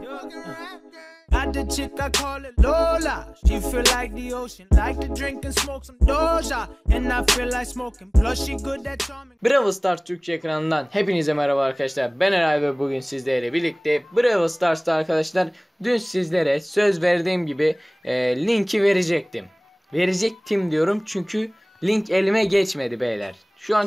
Got the chick I call it Lola. She feel like the ocean, like to drink and smoke some Doja. And I feel like smoking. Plus she good at charming. Brawl Stars Türkçe ekranından hepinize merhaba arkadaşlar. Ben Eray ve bugün sizlerle birlikte Brawl Stars'ta arkadaşlar dün sizlere söz verdiğim gibi e, linki verecektim. Verecektim diyorum çünkü link elime geçmedi beyler. Şu an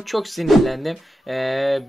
çok sinirlendim. E,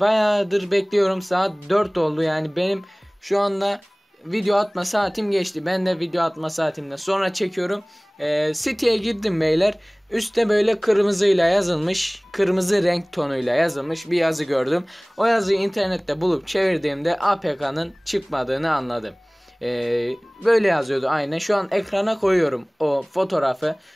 bayağıdır bekliyorum saat 4 oldu yani benim şu anda video atma saatim geçti. Ben de video atma saatimden sonra çekiyorum. Ee, siteye girdim beyler. Üste böyle kırmızıyla yazılmış, kırmızı renk tonuyla yazılmış bir yazı gördüm. O yazıyı internette bulup çevirdiğimde APK'nın çıkmadığını anladım. Ee, böyle yazıyordu aynen. Şu an ekrana koyuyorum o fotoğrafı.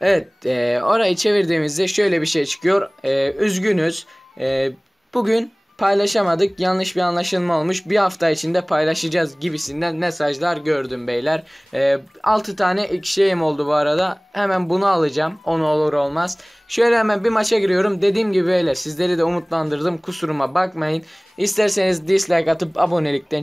Evet, e, orayı çevirdiğimizde şöyle bir şey çıkıyor. Ee, üzgünüz. Ee, bugün paylaşamadık. Yanlış bir anlaşılma olmuş. Bir hafta içinde paylaşacağız gibisinden mesajlar gördüm beyler. Ee, 6 tane ilk şeyim oldu bu arada. Hemen bunu alacağım. Onu olur olmaz. Şöyle hemen bir maça giriyorum. Dediğim gibi beyler sizleri de umutlandırdım. Kusuruma bakmayın. İsterseniz dislike atıp abonelikten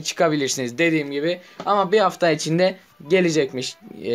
çıkabilirsiniz dediğim gibi. Ama bir hafta içinde gelecekmiş ee,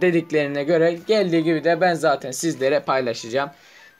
dediklerine göre geldiği gibi de ben zaten sizlere paylaşacağım.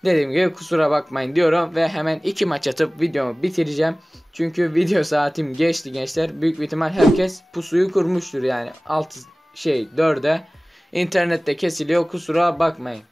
Dediğim gibi kusura bakmayın diyorum ve hemen iki maç atıp videomu bitireceğim. Çünkü video saatim geçti gençler. Büyük ihtimal herkes pusuyu kurmuştur yani. 6 şey 4'e internette kesiliyor kusura bakmayın.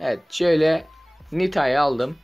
Evet şöyle Nita'yı aldım.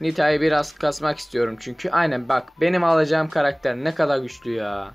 Nita'yı biraz kasmak istiyorum çünkü aynen bak benim alacağım karakter ne kadar güçlü ya.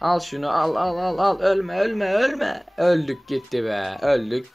Al şunu al al al al ölme ölme ölme. Öldük gitti be öldük.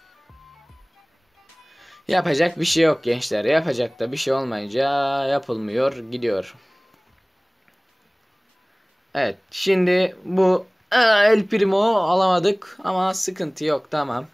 Yapacak bir şey yok gençler. Yapacak da bir şey olmayınca yapılmıyor gidiyor. Evet şimdi bu Aa, El Primo alamadık ama sıkıntı yok tamam.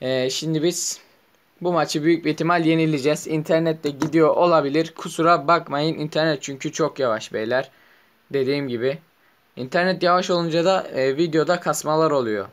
Ee, şimdi biz bu maçı büyük bir ihtimal yenileceğiz. İnternette gidiyor olabilir. Kusura bakmayın internet çünkü çok yavaş beyler. Dediğim gibi. İnternet yavaş olunca da e, videoda kasmalar oluyor.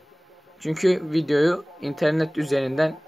Çünkü videoyu internet üzerinden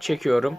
çekiyorum.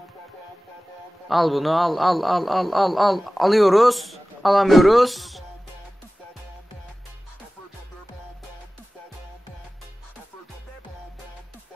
Al bunu al al al al al al alıyoruz. Alamıyoruz.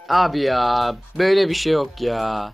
Abi ya böyle bir şey yok ya.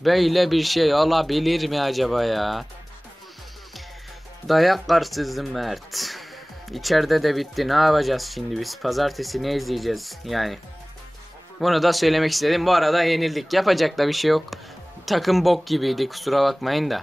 Böyle bir şey olabilir mi acaba ya? Dayak karsızım Mert. İçeride de bitti. Ne yapacağız şimdi biz? Pazartesi ne izleyeceğiz yani? Bunu da söylemek istedim. Bu arada yenildik. Yapacak da bir şey yok takım bok gibiydi kusura bakmayın da.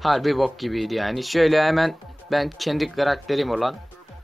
Harbi bok gibiydi yani. Şöyle hemen ben kendi karakterim olan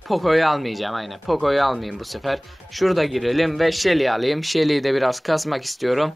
Poco'yu almayacağım aynen. Poco'yu almayayım bu sefer. Şurada girelim ve Shelly alayım. Shelly'yi de biraz kasmak istiyorum.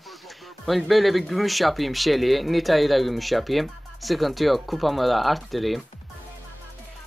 Böyle bir gümüş yapayım Shelly'yi. Nita'yı da gümüş yapayım. Sıkıntı yok. Kupamı da arttırayım.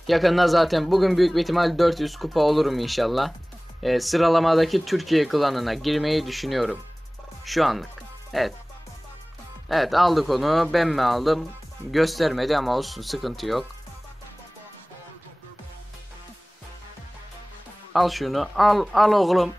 Yakında zaten bugün büyük bir ihtimal 400 kupa olurum inşallah. Ee, sıralamadaki Türkiye klanına girmeyi düşünüyorum. Şu anlık. Evet Evet aldık onu. Ben mi aldım? Göstermedi ama olsun sıkıntı yok. Al şunu. Al al oğlum.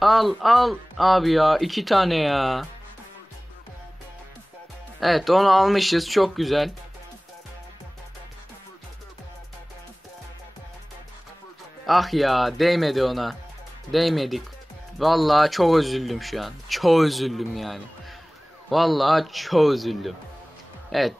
Al al. Abi ya iki tane ya. Evet onu almışız. Çok güzel. Ah ya değmedi ona. Değmedik. Vallahi çok üzüldüm şu an. Çok üzüldüm yani. Vallahi çok üzüldüm. Evet.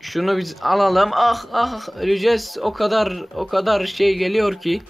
Şunu biz alalım. Ah ah öleceğiz. O kadar o kadar şey geliyor ki.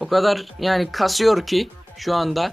O kadar yani kasıyor ki şu anda.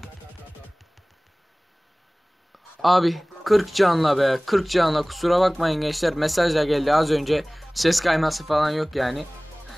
Abi 40 canla be 40 canla kusura bakmayın gençler mesaj da geldi az önce ses kayması falan yok yani.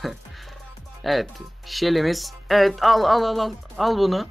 evet şelimiz evet al al al al al bunu.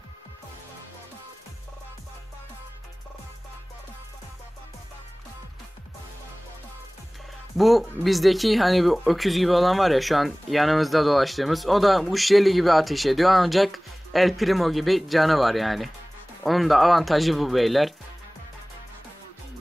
Bu bizdeki hani bir öküz gibi olan var ya şu an yanımızda dolaştığımız. O da bu Shelly gibi ateş ediyor ancak El Primo gibi canı var yani. Onun da avantajı bu beyler.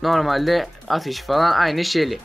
Normalde ateş falan aynı Shelly.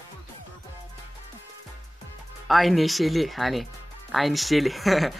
Aynı Shelly hani aynı Shelly.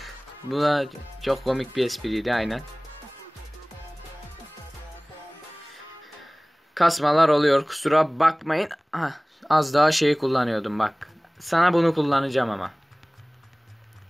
bu da çok komik bir espriydi aynen. Kasmalar oluyor kusura bakmayın. Aha, Az daha şeyi kullanıyordum bak. Sana bunu kullanacağım ama.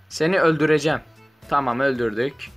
Seni öldüreceğim. Tamam öldürdük.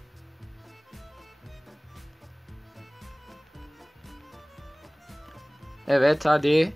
Evet hadi.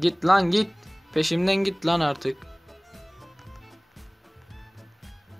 Git lan git. Peşimden git lan artık.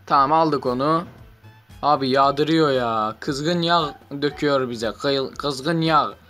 Tamam aldık onu. Abi yağdırıyor ya. Kızgın yağ döküyor bize. Kızgın yağ.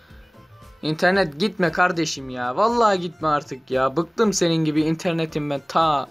İnternet gitme kardeşim ya. Vallahi gitme artık ya. Bıktım senin gibi internetim ben ta.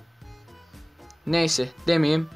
Neyse demeyeyim.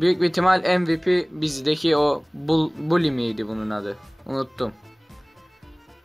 Büyük bir ihtimal MVP bizdeki o bul, Bully miydi bunun adı? Unuttum.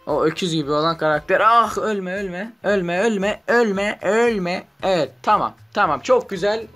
O öküz gibi olan karakter. Ah ölme ölme. Ölme ölme ölme ölme. Evet tamam tamam çok güzel.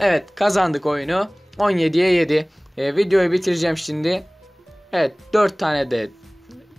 Evet kazandık oyunu. 17'ye 7. Ee, videoyu bitireceğim şimdi. Evet 4 tane de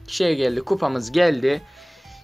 şey geldi kupamız geldi.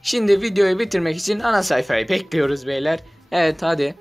Şimdi videoyu bitirmek için ana sayfayı bekliyoruz beyler. Evet hadi.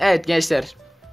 Evet gençler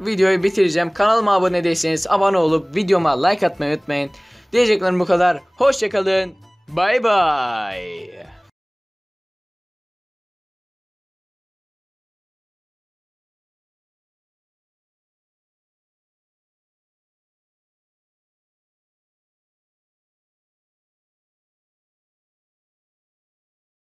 videoyu bitireceğim. Kanalıma abone değilseniz abone olup videoma like atmayı unutmayın. Diyeceklerim bu kadar. Hoşçakalın. Bay bay.